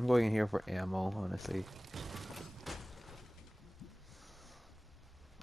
I'm going in here for ammo, honestly.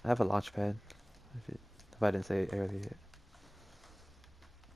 I have a launch pad. If, it, if I didn't say it earlier.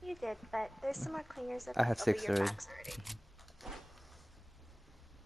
You did, but there's some more clingers up I have six already. already.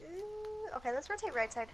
Ooh, okay, let's rotate right side.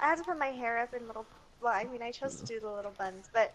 I had to put my hair up in little. Well, I mean, I chose to do the little buns, but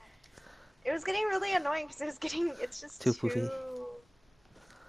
it was getting really annoying because it was getting. It's just Too too. poofy.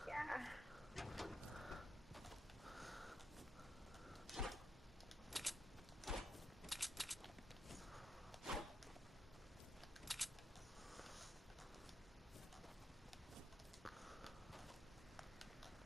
Yeah.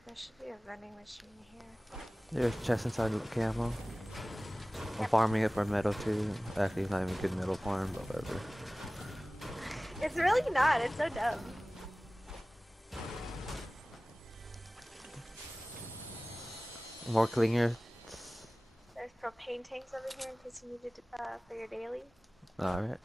There should be a vending machine here. There's chest inside the camo. I'm farming it for metal too. Actually, it's not even good metal farm, but whatever. It's really not. It's so dumb. More clingers. There's propane tanks over here in case you need it uh, for your daily. Alright.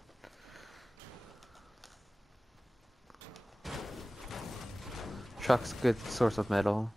Truck's good source of metal.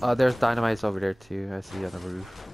Uh, there's dynamites over there too. I see on the roof.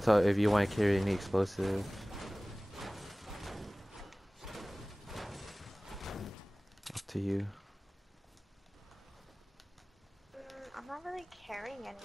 So if you want to carry any explosives. up to you. Mm, I'm not really carrying any.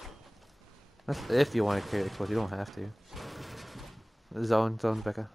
That's if you want to carry explosives, You don't have to. Zone, zone, Becca.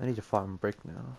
I need to farm brick now.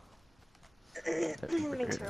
Me too.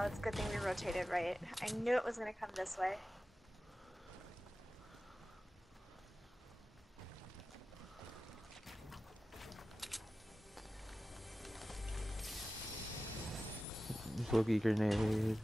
Oh, it's a good thing we rotated right. I knew it was gonna come this way. Boogie grenade.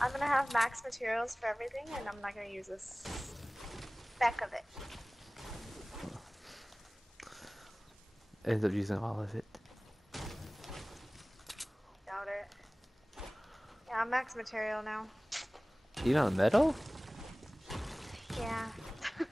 I'm gonna have max materials for everything, and I'm not gonna use a speck of it. Ends up using all of it. Doubt it. Yeah, I'm max material now. You know metal? Yeah.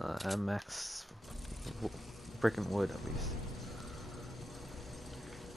Uh, I'm max brick and wood at least.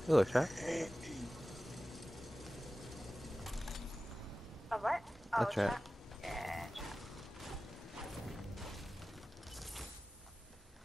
Hello, chat. A what? A Oh, trap. trap. Yeah, trap.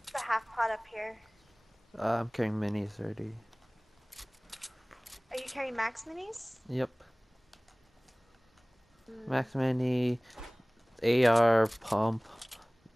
It's half pot up here. Uh, I'm carrying minis already. Carrying max minis? Yep. Mm, Max mini, AR, pump,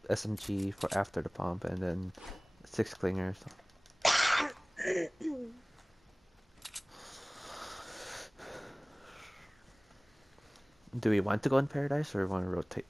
SMG for after the pump, and then six clingers. Do we want to go in paradise or we want to rotate?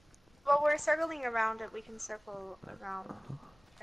Well, we're circling around it. We can circle around.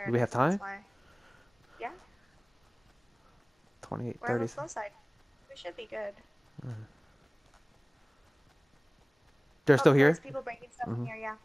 Do we have time? Yeah, 28, we're on the slow side. We should be good. They're Oh, still here? people breaking stuff in Mhm. here, yeah.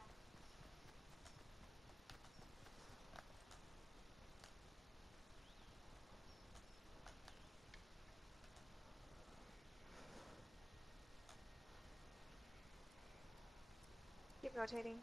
Keep rotating.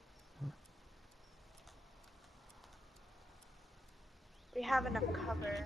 We have enough cover.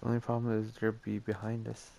The only problem is they'll be behind us.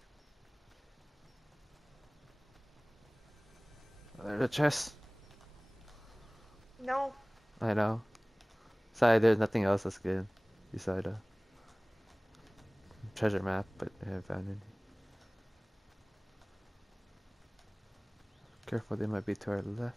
There's a chest. No, I know. Sorry, there's nothing else that's good beside a treasure map, but I haven't found any. Careful, they might be to our left.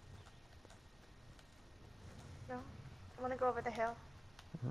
no. I want to go over the hill. Mm-hmm.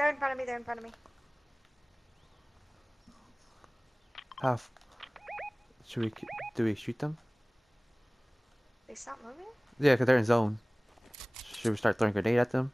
They're in front of me, they're in front of me. Half. Should we? Do we shoot them? They stop moving? Yeah, cause they're in zone. Should we start throwing grenade at them?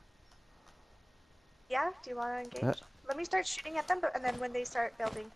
Yeah, do you want to engage? Let me start shooting at them, but, and then when they start building.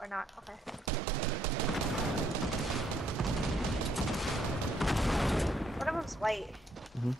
Or not? Okay. One of them's white. Mhm.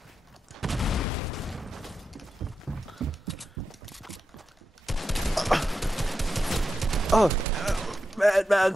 Oh, man, man.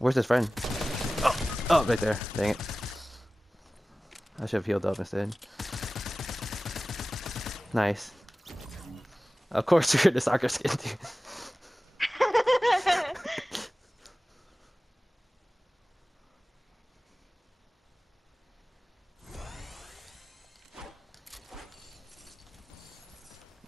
Where's his friend? Oh, oh, right there. Dang it. I should have healed up instead. Nice. Of course you're the soccer skin, dude.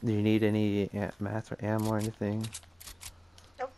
Do you need any math or ammo or anything? Nope.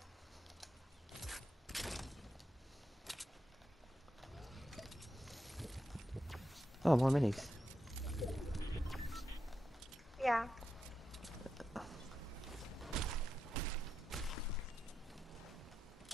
Oh, more minis. yeah.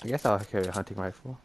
I guess I'll carry a hunting rifle.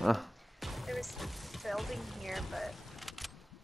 Mm, Uh, There was a building here, but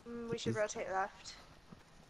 mm, we should rotate left.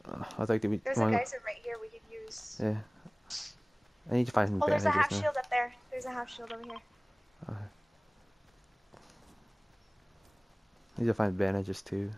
uh, I do we There's a geyser right here we could use. Yeah. I need to find some Oh, there's a half now. shield up there. There's a half shield over here. I need to find bandages too,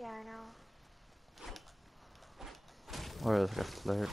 Yeah, I know. or like a flirt.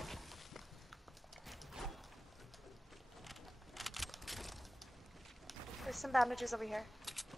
There's some bandages over here.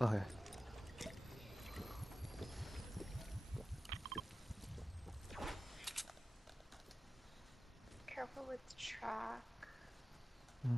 Okay. With track. Hmm.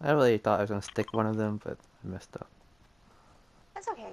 I really thought I was gonna stick one of them, but I messed up. That's okay.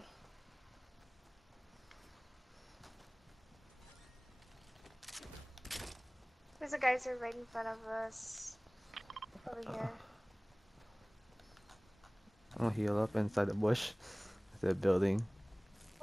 There's a geyser right in front of us. Over here. I'm gonna heal up inside the bush, the building.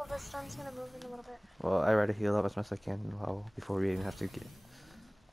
Well, the storm's gonna move in a little bit. Well, I rather heal up as much as I can while before we even have to get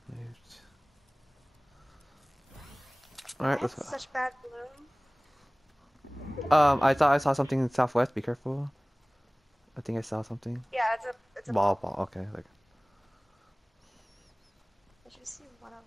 moved. Alright, let's go. such bad bloom. Um, I thought I saw something in the southwest. Be careful. I think I saw something. Yeah, it's a it's a Ball, ball. Okay, like I just see one of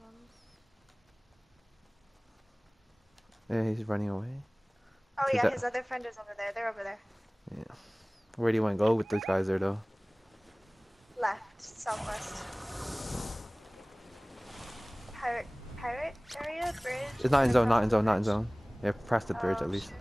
them. yeah, he's running away. Oh Is yeah, that- his other friend is over there. They're over there. Where do you want to go with these guys there, though? Left, southwest. Pirate, pirate area, bridge. It's not in zone. Not in zone. Not in zone. Yeah, past the bridge Oh, at least. shit.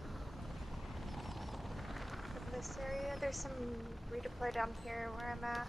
In this area, there's some redeploy down here where I'm at.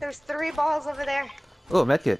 There's three balls over there. Oh, medkit.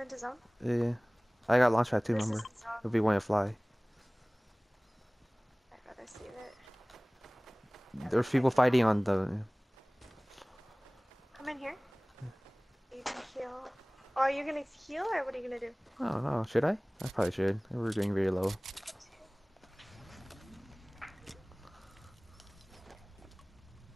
Into zone? Yeah, I got launch pad too. This Remember, if we want to fly. I'd rather save it. There's people fighting on the. Come in here. You can heal. Oh, are you gonna heal or what are you gonna do? I don't know. Should I? I probably should. We're doing very low.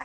I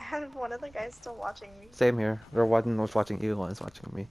have one of the guys still watching me. Same here. One was watching you, one's watching me.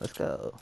Let's go.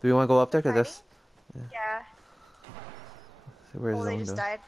Do we want to go up there? Cause that's Yeah. where's Oh, they zone just though? died.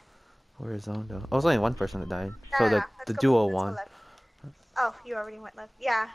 Where's though? Oh, it's only one person that died. No, so no, the no. The duo won. Oh, you already went left. Yeah.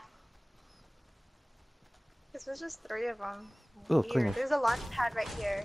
This was just three of them. Ooh. There's a launch pad right here.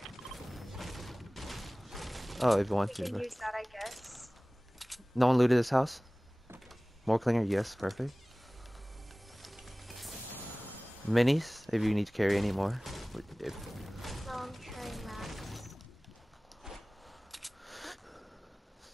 Oh, if you We want to. but- use that, I guess. No one looted this house? More clinger? Yes, perfect. Minis, if you need to carry any more. If, No, I'm trying max.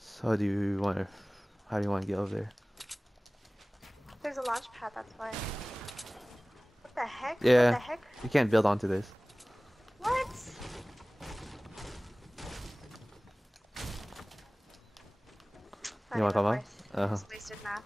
so do you want to, how do you want to get over there? There's a launch pad, that's why. What the heck? Yeah. What the heck? You can't build onto this. What? Not You wanna come up? Uh-huh. Wasted max.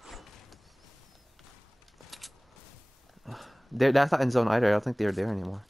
They're, that's not in zone either. I don't think they're there anymore.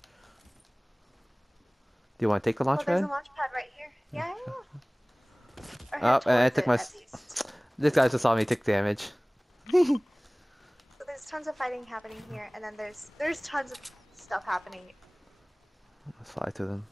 Do you want to take the Oh, launch there's pad? a launch pad right here. Yeah, yeah. Or Oh, and I took my at s- least. This guy just saw me take damage. So there's tons of fighting happening here, and then there's there's tons of stuff happening. Let's fly to them.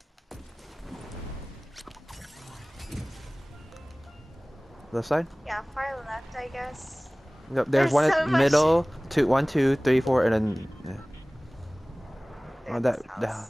Left side? Yeah, far left, I guess. Yep, there's, There's one so at much- middle, two, one, two, three, four, and then. Yeah. Oh, that- that-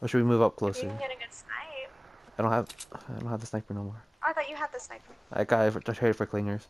Or should we move up closer? can get a good snipe. I don't have, I don't have the sniper no more. Oh, I thought you had the sniper. I got it for, to trade for clingers.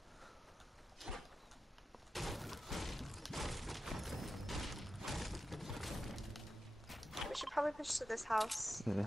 We should probably push to this house. Yeah.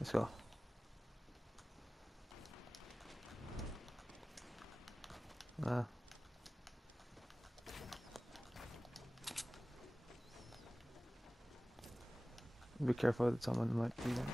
Let's go. Uh. Be careful that someone might be there.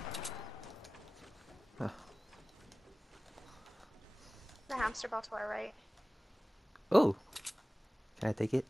The hamster ball to our right. Oh! Can I take it?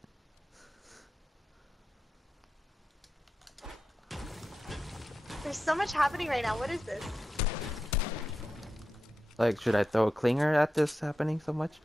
There's so much happening right now. What is this? Like, should I throw a clinger at this happening so much?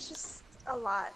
There's just a lot.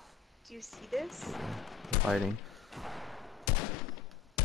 Do you see this? Fighting. I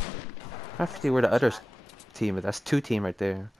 have to see where the other team is. That's two team right there.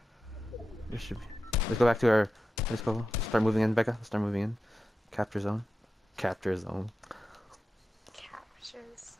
There should be. Let's go back to our. Let's go. Start moving in, Becca. Let's start moving in. Capture zone. Capture zone. Captures.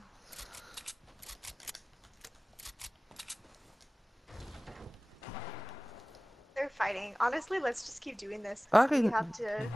They're fighting. Honestly, let's just keep doing this. Okay. We have to.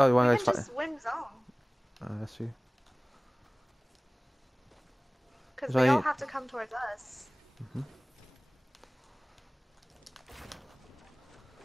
Oh, want can guys just win zone. Uh, let's see. Because they all have to come towards us. Mhm.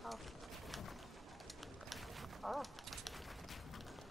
Oh. Oh.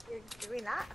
You're doing that?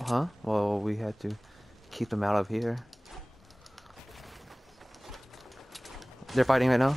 Huh? Well, we had to keep them out of here. They're fighting right now.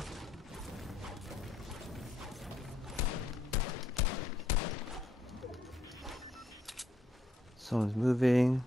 Someone's moving.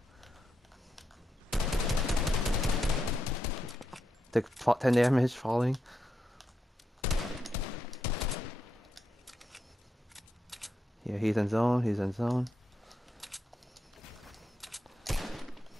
Fa- 10 damage falling. Yeah, he's in zone, he's in zone.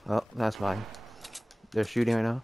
Oh, that's mine. They're shooting right now.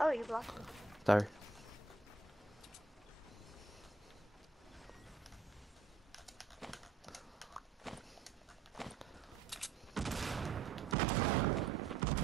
Oh, you blocked me. Sorry.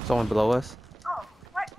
Someone below us. Oh, what?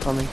Coming.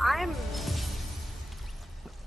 I'm.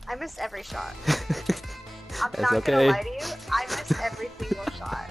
I miss every shot. I'm That's not okay. gonna lie to you. I miss every single shot.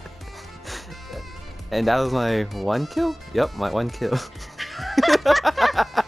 And that was my one kill? Yep, my one kill.